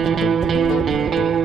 Música